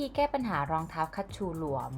ธีแก้ปัญหารองเท้าคัชชูหลวม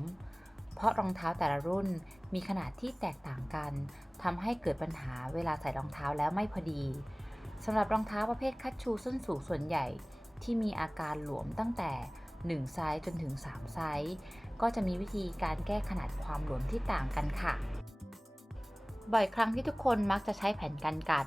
เพราะรองเท้าแต่ละรุ่นมีขนาดที่แตกต่างกันทำให้เกิดปัญหาเวลาใส่รองเท้าแล้วไม่พอดีสำหรับรองเท้าประเภทคัชชูส้นสูงส่วนใหญ่ ที่มีอาการหลวมตั้งแต่1ไซส์จนถึง 3 ไซส์ ก็จะมีวิธีการแก้ขนาดความหลวมที่ต่างกันค่ะ บ่อยครั้งที่ทุกคนมักจะใช้แผ่นกันกัด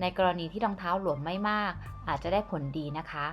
ในกรณีที่รองเท้าหลวมไม่มาก อาจจะได้ผลดีนะคะ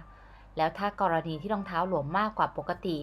แล้วถ้ากรณีที่รองเท้าหลวมมากกว่าปกติ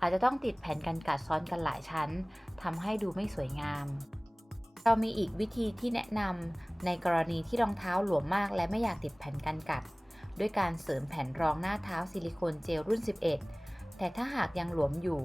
อาจจะต้องติดแผ่นกันกัดซ้อนกันหลายชั้นทำให้ดูไม่สวยงาม เรามีอีกวิธีที่แนะนำในกรณีที่รองเท้าหลวมมากและไม่อยากติดแผ่นกันกัด ด้วยการเสริมแผ่นรองหน้าเท้าซิลิโคนเจลรุ่น 11 แต่ถ้าหากยังหลวมอยู่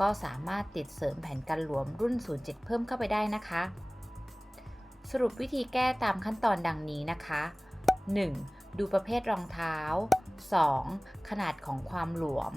ก็สามารถติดเสริมแผ่นกันหลวมรุ่น 07 เพิ่มเข้าไปได้นะคะ สรุปวิธีแก้ตามขั้นตอนดังนี้นะคะ 1. ดูประเภทรองเท้า 2. ขนาดของความหลวม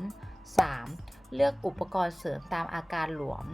3. เลือกอุปกรณ์เสริมตามอาการหลวม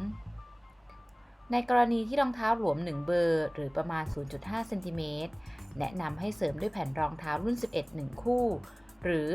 ในกรณีที่รองเท้าหลวม 1 เบอร์ หรือประมาณ 0.5เซนติเมตรแนะนำให้เสริมด้วยแผ่นรองเท้ารุ่น 11 1 คู่ หรือ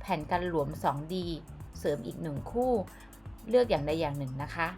แผ่นกันหลวม 2D เสริมอีก 1 คู่ เลือกอย่างใดอย่างหนึ่งนะคะ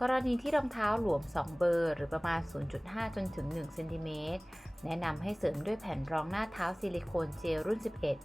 กรณีที่รองเท้าหลวม 2 เบอร์ หรือประมาณ 0.5 จนถึง1เซนติเมตร แนะนำให้เสริมด้วยแผ่นรองหน้าเท้าซิลิโคนเจลรุ่น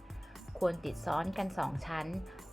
11 ควรติดซ้อนกัน 2 ชั้น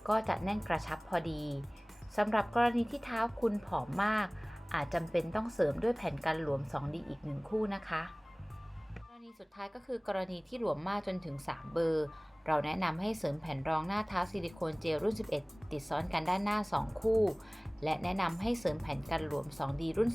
ก็จะแน่นกระชับพอดีสำหรับกรณีที่เท้าคุณผอมมาก อาจจำเป็นต้องเสริมด้วยแผ่นกันหลวม 2D อีก1คู่นะคะกรณีสุดท้ายก็คือกรณีที่หลวมมากจนถึง 3 เบอร์ เราแนะนำให้เสริมแผ่นรองหน้าเท้าซิลิโคนเจลรุ่น 11 ติดซ้อนกันด้านหน้า 2 คู่ และแนะนำให้เสริมแผ่นกันหลวม 2D รุ่น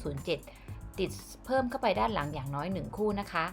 07 ติดเพิ่มเข้าไปด้านหลังอย่างน้อย 1 คู่นะคะ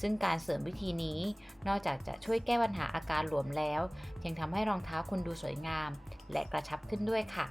ซึ่งการเสริมวิธีนี้ นอกจากจะช่วยแก้ปัญหาอาการหลวมแล้ว ยังทำให้รองเท้าคุณดูสวยงาม และกระชับขึ้นด้วยค่ะ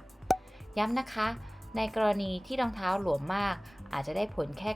ย้ำนะคะ ในกรณีที่รองเท้าหลวมมาก อาจจะได้ผลแค่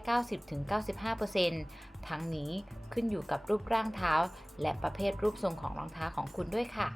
90-95%ทั้งนี้ขึ้นอยู่กับรูปร่างเท้า และประเภทรูปทรงของรองเท้าของคุณด้วยค่ะ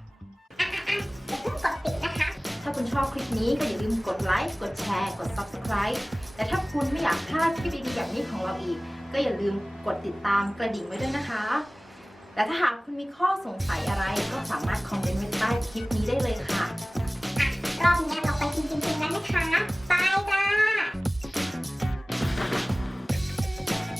ถ้าคุณชอบคลิปนี้ก็อย่าลืมกดไลค์ กดแชร์ กด Subscribe แต่ถ้าคุณไม่อยากพลาดคลิปดีๆแบบนี้ของเราอีก ก็อย่าลืมกดติดตามกระดิ่งไว้ด้วยนะคะ และถ้าหากคุณมีข้อสงสัยอะไรก็สามารถคอมเมนต์ไว้ใต้คลิปนี้ได้เลยค่ะ